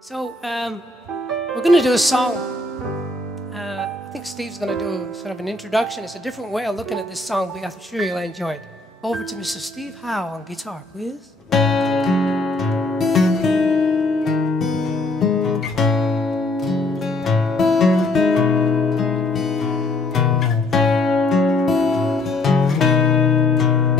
So um, we're going to do a song. Uh, I think Steve's going to do sort of an introduction. It's a different way of looking at this song, but I'm sure you'll enjoy it. Over to Mr. Steve Howe on guitar, please.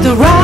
the right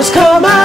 Just come on.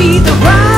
be the right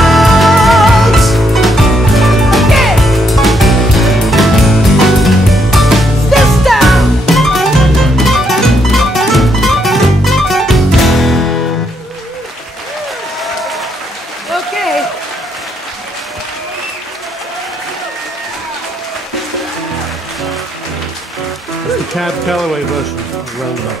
Cab Calloway version Roundabout.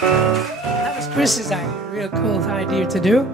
That was Chris's idea, real cool idea to do.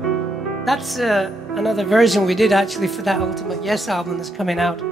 That's uh, another version we did actually for that Ultimate Yes album that's coming out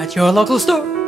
at your local store.